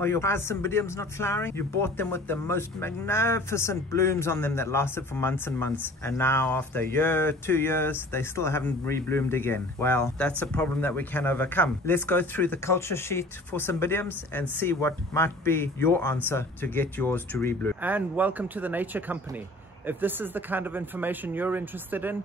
Are your cymbidiums not flowering? You bought them with the most magnificent blooms on them that lasted for months and months. And now after a year, two years, they still haven't rebloomed again. Well, that's a problem that we can overcome. Let's go through the culture sheet for cymbidiums and see what might be your answer to get yours to rebloom. And welcome to the Nature Company. If this is the kind of information you're interested in,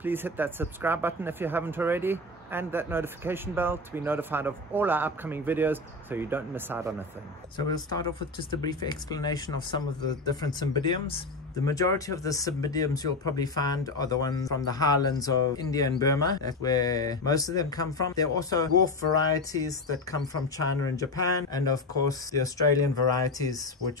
please hit that subscribe button if you haven't already and that notification bell to be notified of all our upcoming videos so you don't miss out on a thing. So we'll start off with just a brief explanation of some of the different cymbidiums. The majority of the cymbidiums you'll probably find are the ones from the highlands of India and Burma. That's where most of them come from. There are also dwarf varieties that come from China and Japan. And of course, the Australian varieties which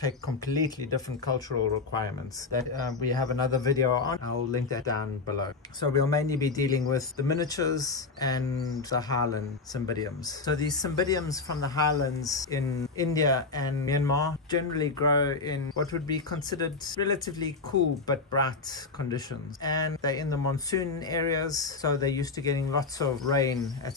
take completely different cultural requirements that uh, we have another video on. I'll link that down below. So we'll mainly be dealing with the miniatures and the highland cymbidiums. So these cymbidiums from the highlands in India and Myanmar generally grow in what would be considered relatively cool but bright conditions. And they're in the monsoon areas so they're used to getting lots of rain at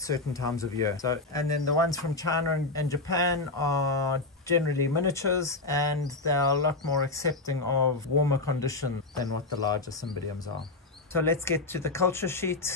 certain times of year. So and then the ones from China and, and Japan are generally miniatures and they're a lot more accepting of warmer conditions than what the larger cymbidiums are. So let's get to the culture sheet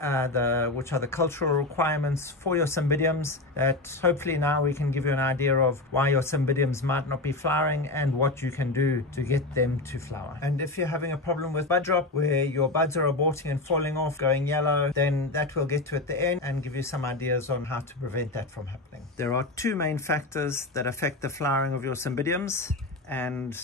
uh, the which are the cultural requirements for your cymbidiums that hopefully now we can give you an idea of why your cymbidiums might not be flowering and what you can do to get them to flower. And if you're having a problem with bud drop where your buds are aborting and falling off, going yellow, then that we'll get to at the end and give you some ideas on how to prevent that from happening. There are two main factors that affect the flowering of your cymbidiums and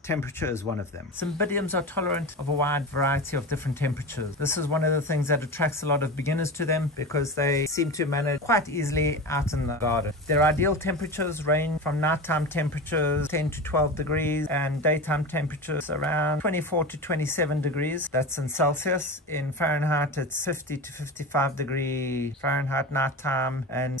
temperature is one of them. Cymbidiums are tolerant of a wide variety of different temperatures. This is one of the things that attracts a lot of beginners to them because they seem to manage quite easily out in the garden. Their ideal temperatures range from nighttime temperatures 10 to 12 degrees and daytime temperatures around 24 to 27 degrees. That's in Celsius. In Fahrenheit it's 50 to 55 degree Fahrenheit nighttime and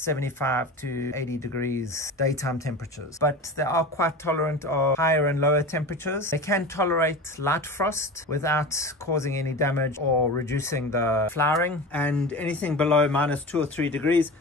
75 to 80 degrees daytime temperatures. But they are quite tolerant of higher higher and lower temperatures. They can tolerate light frost without causing any damage or reducing the flowering and anything below minus two or three degrees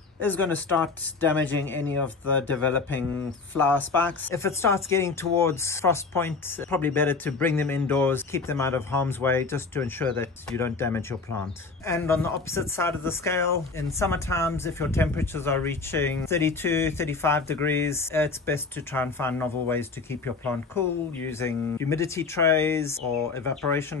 is going to start damaging any of the developing flower spikes. If it starts getting towards frost point, probably better to bring them indoors, keep them out of harm's way just to ensure that you don't damage your plant. And on the opposite side of the scale, in summer times, if your temperatures are reaching 32, 35 degrees, it's best to try and find novel ways to keep your plant cool using humidity trays or evaporation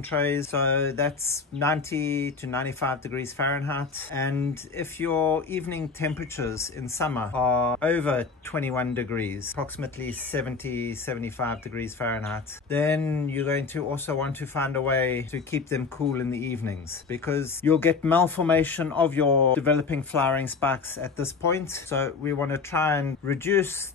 trays. So that's 90 to 95 degrees Fahrenheit. And if your evening temperatures in summer are over 21 degrees, approximately 70, 75 degrees Fahrenheit, then you're going to also want to find a way to keep them cool in the evenings because you'll get malformation of your developing flowering spikes at this point. So we want to try and reduce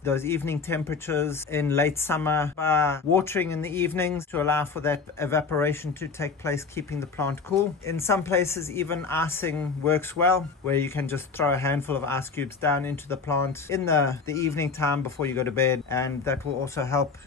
those evening temperatures in late summer by watering in the evenings to allow for that evaporation to take place, keeping the plant cool. In some places, even icing works well, where you can just throw a handful of ice cubes down into the plant in the, the evening time before you go to bed. And that will also help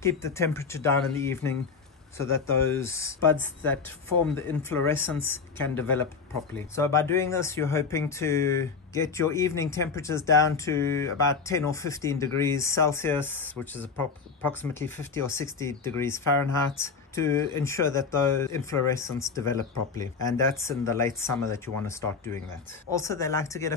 keep the temperature down in the evening so that those buds that form the inflorescence can develop properly. So by doing this, you're hoping to get your evening temperatures down to about 10 or 15 degrees Celsius, which is approximately 50 or 60 degrees Fahrenheit to ensure that the inflorescence develop properly. And that's in the late summer that you want to start doing that. Also, they like to get a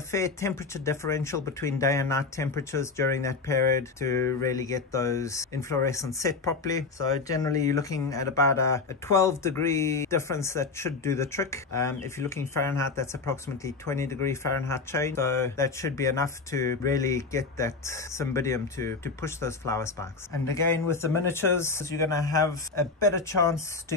fair temperature differential between day and night temperatures during that period to really get those inflorescence set properly. So generally you're looking at about a, a 12 degree difference that should do the trick. Um, if you're looking Fahrenheit, that's approximately 20 degree Fahrenheit change. So that should be enough to really get that cymbidium to, to push those flower spikes. And again, with the miniatures, you're going to have a better chance to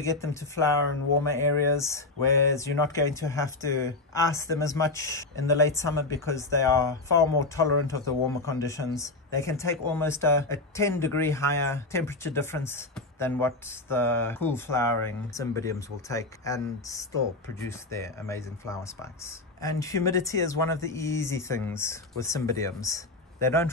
get them to flower in warmer areas, whereas you're not going to have to ask them as much in the late summer because they are far more tolerant of the warmer conditions. They can take almost a, a 10 degree higher temperature difference than what the cool flowering cymbidiums will take and still produce their amazing flower spikes. And humidity is one of the easy things with cymbidiums. They don't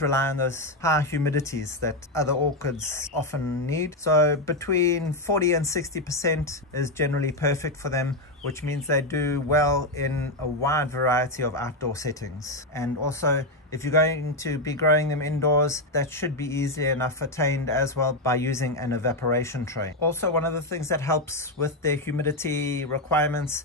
rely on those high humidities that other orchids often need. So between 40 and 60% is generally perfect for them, which means they do well in a wide variety of outdoor settings. And also If you're going to be growing them indoors, that should be easily enough attained as well by using an evaporation tray. Also, one of the things that helps with their humidity requirements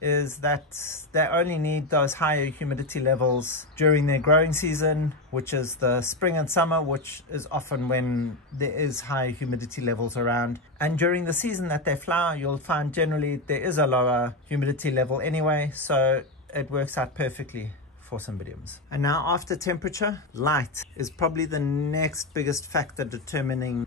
is that they only need those higher humidity levels during their growing season, which is the spring and summer, which is often when there is high humidity levels around. And during the season that they flower, you'll find generally there is a lower humidity level anyway, so it works out perfectly for cymbidiums. And now after temperature, light is probably the next biggest factor determining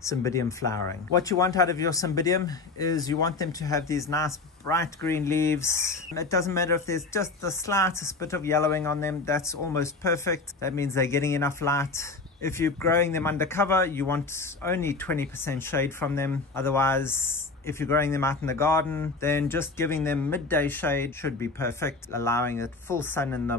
cymbidium flowering. What you want out of your cymbidium is you want them to have these nice bright green leaves. It doesn't matter if there's just the slightest bit of yellowing on them, that's almost perfect. That means they're getting enough light. If you're growing them under cover, you want only 20% shade from them. Otherwise, if you're growing them out in the garden, then just giving them midday shade should be perfect, allowing it full sun in the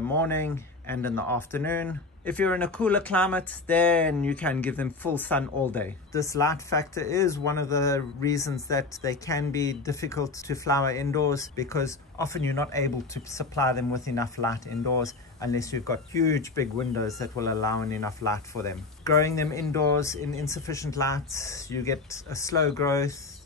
morning and in the afternoon. If you're in a cooler climate, then you can give them full sun all day. This light factor is one of the reasons that they can be difficult to flower indoors because often you're not able to supply them with enough light indoors unless you've got huge big windows that will allow enough light for them. Growing them indoors in insufficient light, you get a slow growth,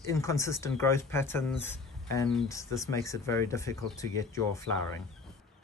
inconsistent growth patterns, and this makes it very difficult to get your flowering.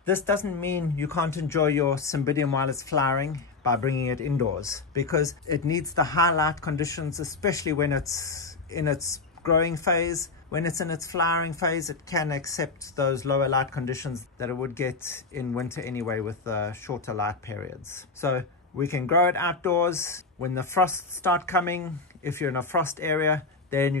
This doesn't mean you can't enjoy your cymbidium while it's flowering by bringing it indoors because it needs the high light conditions, especially when it's in its growing phase. When it's in its flowering phase, it can accept those lower light conditions that it would get in winter anyway with the shorter light periods. So we can grow it outdoors. When the frosts start coming, if you're in a frost area, then you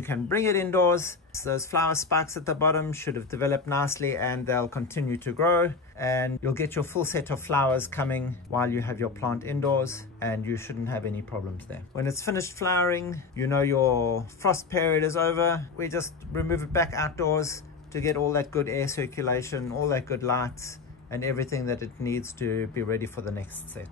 can bring it indoors. Those flower spikes at the bottom should have developed nicely and they'll continue to grow and you'll get your full set of flowers coming while you have your plant indoors and you shouldn't have any problems there. When it's finished flowering, you know your frost period is over. We just remove it back outdoors to get all that good air circulation, all that good light and everything that it needs to be ready for the next set.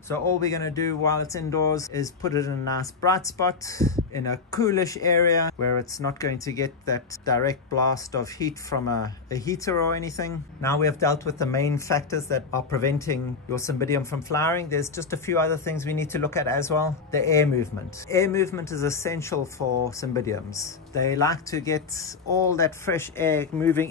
So all we're going to do while it's indoors is put it in a nice bright spot in a coolish area where it's not going to get that direct blast of heat from a, a, heater or anything. Now we have dealt with the main factors that are preventing your cymbidium from flowering. There's just a few other things we need to look at as well. The air movement. Air movement is essential for cymbidiums. They like to get all that fresh air moving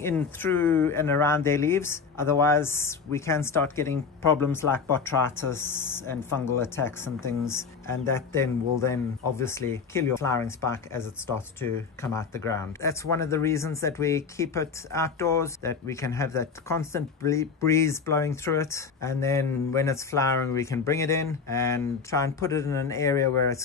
in through and around their leaves. Otherwise, we can start getting problems like botrytis and fungal attacks and things and that then will then obviously kill your flowering spike as it starts to come out the ground. That's one of the reasons that we keep it outdoors, that we can have that constant breeze blowing through it. And then when it's flowering, we can bring it in and try and put it in an area where it's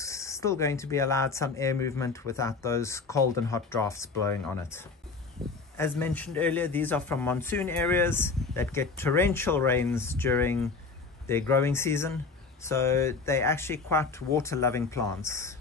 still going to be allowed some air movement without those cold and hot drafts blowing on it. As mentioned earlier, these are from monsoon areas that get torrential rains during their growing season so they're actually quite water loving plants.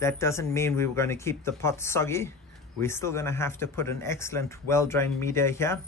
That doesn't mean we were going to keep the pot soggy. We're still going to have to put an excellent well-drained media here.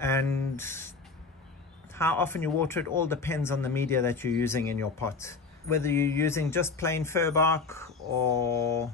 And how often you water it all depends on the media that you're using in your pot. Whether you're using just plain fir bark or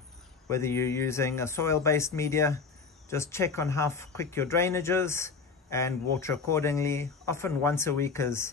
whether you're using a soil-based media, just check on how quick your drainage is and water accordingly. Often once a week is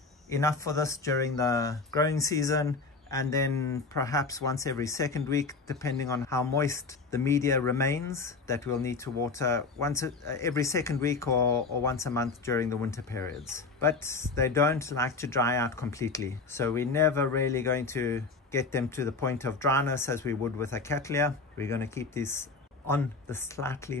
enough for this during the growing season and then perhaps once every second week depending on how moist the media remains that we'll need to water once uh, every second week or, or once a month during the winter periods. But they don't like to dry out completely so we're never really going to get them to the point of dryness as we would with a cattleya we're going to keep these on the slightly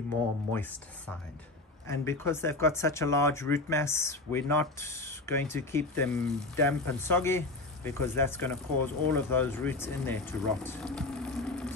more moist side and because they've got such a large root mass we're not going to keep them damp and soggy because that's going to cause all of those roots in there to rot.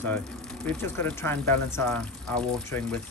So we've just got to try and balance our, our watering with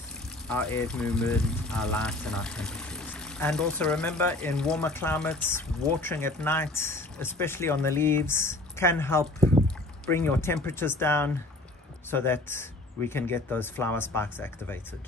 our air movement, our light and our temperatures. And also remember in warmer climates, watering at night, especially on the leaves, can help bring your temperatures down so that we can get those flower spikes activated.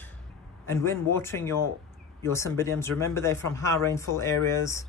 And when watering your, your cymbidiums, remember they're from high rainfall areas,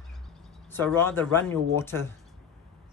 so rather run your water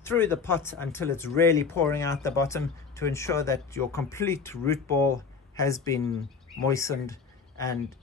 through the pot until it's really pouring out the bottom to ensure that your complete root ball has been moistened and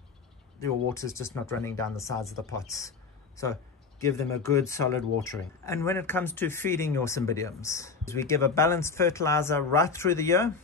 your water is just not running down the sides of the pots. So give them a good solid watering. And when it comes to feeding your cymbidiums, we give a balanced fertilizer right through the year,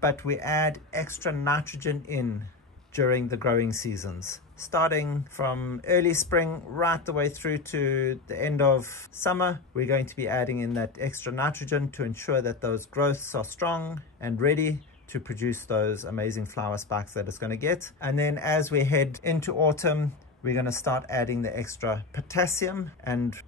but we add extra nitrogen in during the growing seasons starting from early spring right the way through to the end of summer. We're going to be adding in that extra nitrogen to ensure that those growths are strong and ready to produce those amazing flower spikes that it's going to get. And then as we head into autumn, we're going to start adding the extra potassium and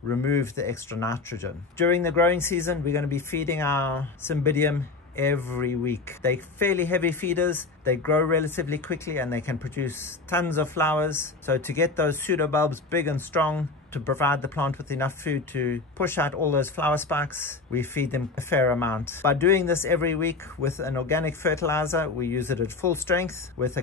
remove the extra nitrogen. During the growing season, we're going to be feeding our cymbidium every week. They're fairly heavy feeders, they grow relatively quickly and they can produce tons of flowers. So to get those pseudobulbs big and strong, to provide the plant with enough food to push out all those flower spikes, we feed them a fair amount. By doing this every week with an organic fertilizer, we use it at full strength. With a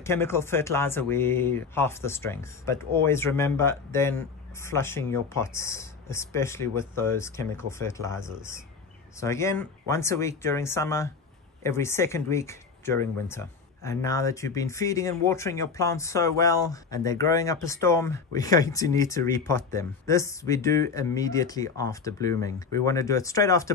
chemical fertilizer, we half the strength. But always remember then flushing your pots, especially with those chemical fertilizers. So again, once a week during summer, every second week during winter. And now that you've been feeding and watering your plants so well and they're growing up a storm, we're going to need to repot them. This we do immediately after blooming. We want to do it straight after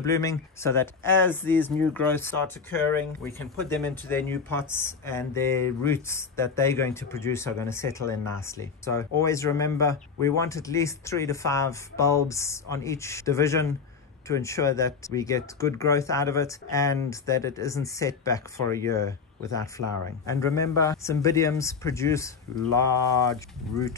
blooming so that as these new growths start occurring, we can put them into their new pots and their roots that they're going to produce are going to settle in nicely. So always remember, we want at least three to five bulbs on each division to ensure that we get good growth out of it and that it isn't set back for a year without flowering. And remember, cymbidiums produce large root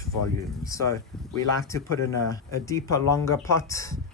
volumes. So we like to put in a, a deeper, longer pot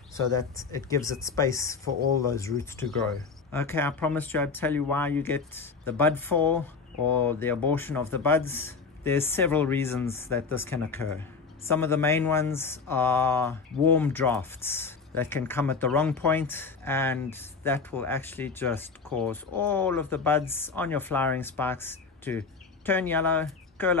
so that it gives it space for all those roots to grow. Okay, I promised you I'd tell you why you get the bud fall or the abortion of the buds. There's several reasons that this can occur. Some of the main ones are warm drafts that can come at the wrong point and that will actually just cause all of the buds on your flowering spikes to turn yellow, curl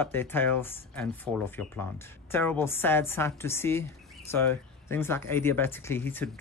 up their tails and fall off your plant. Terrible sad sight to see. So things like adiabatically heated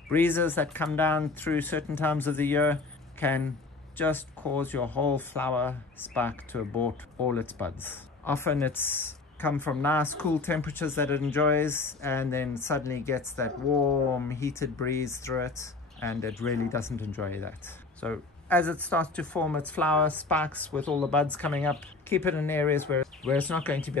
breezes that come down through certain times of the year can just cause your whole flower spike to abort all its buds. Often it's come from nice cool temperatures that it enjoys and then suddenly gets that warm heated breeze through it and it really doesn't enjoy that. So as it starts to form its flower spikes with all the buds coming up, keep it in areas where, where it's not going to be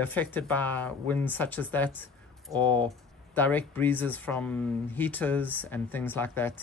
affected by winds such as that or direct breezes from heaters and things like that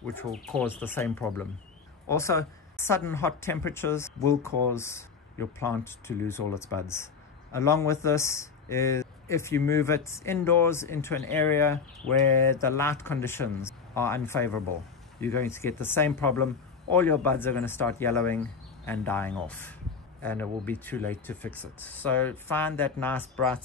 which will cause the same problem. Also, sudden hot temperatures will cause your plant to lose all its buds. Along with this is if you move it indoors into an area where the light conditions are unfavorable, you're going to get the same problem. All your buds are going to start yellowing and dying off and it will be too late to fix it. So find that nice bright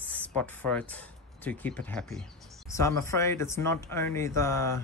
spot for it to keep it happy. So I'm afraid it's not only the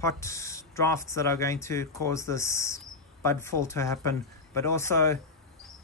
hot drafts that are going to cause this bud fall to happen, but also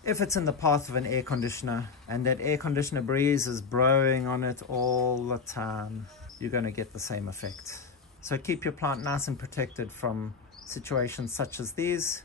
if it's in the path of an air conditioner and that air conditioner breeze is blowing on it all the time, you're going to get the same effect. So keep your plant nice and protected from situations such as these.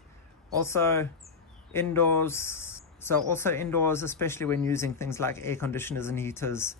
Also indoors, so also indoors, especially when using things like air conditioners and heaters,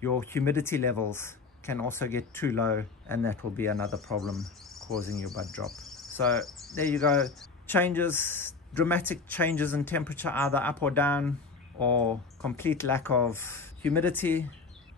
your humidity levels can also get too low and that will be another problem causing your bud drop. So there you go. Changes dramatic changes in temperature either up or down or complete lack of humidity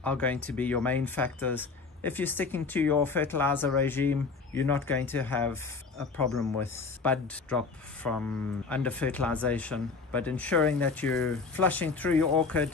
are going to be your main factors. If you're sticking to your fertilizer regime, you're not going to have a problem with bud drop from under fertilization, but ensuring that you're flushing through your orchid,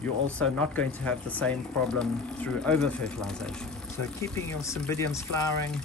you're also not going to have the same problem through over fertilization. So keeping your cymbidiums flowering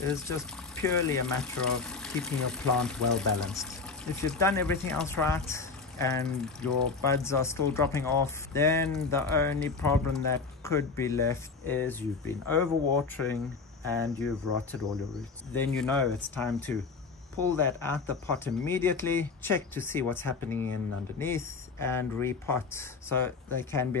is just purely a matter of keeping your plant well balanced. If you've done everything else right and your buds are still dropping off, then the only problem that could be left is you've been overwatering and you've rotted all your roots. Then you know it's time to pull that out the pot immediately, check to see what's happening in underneath and repot. So they can be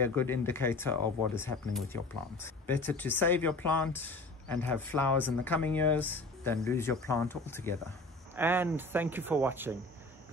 a good indicator of what is happening with your plant. Better to save your plant and have flowers in the coming years than lose your plant altogether. And thank you for watching.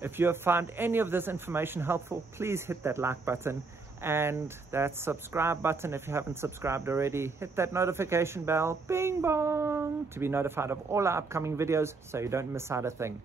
If you have found any of this information helpful, please hit that like button and that subscribe button if you haven't subscribed already. Hit that notification bell, bing bong, to be notified of all our upcoming videos so you don't miss out a thing.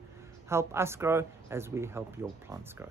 Help us grow as we help your plants grow.